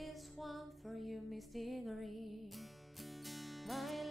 This one for you, Miss Diggory. My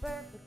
Burke.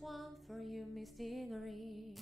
one for you, Miss Diggory.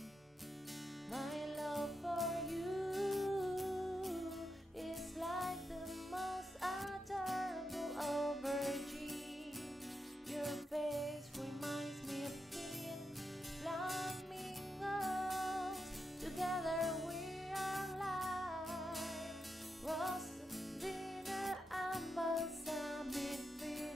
My love for you.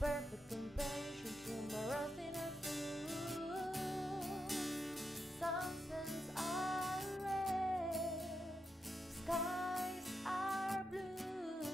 perfect convention Tomorrow's in a fool Sunsets are red Skies are blue.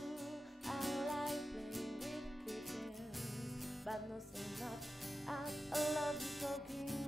I like playing with kittens But no enough I love you talking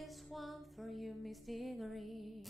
this one for you, Miss Diggory.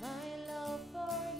My love for you.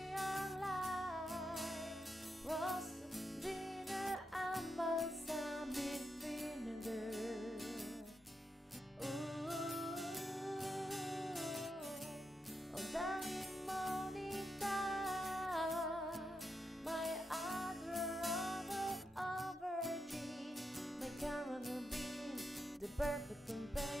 perfect companion.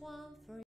one for you.